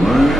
Word.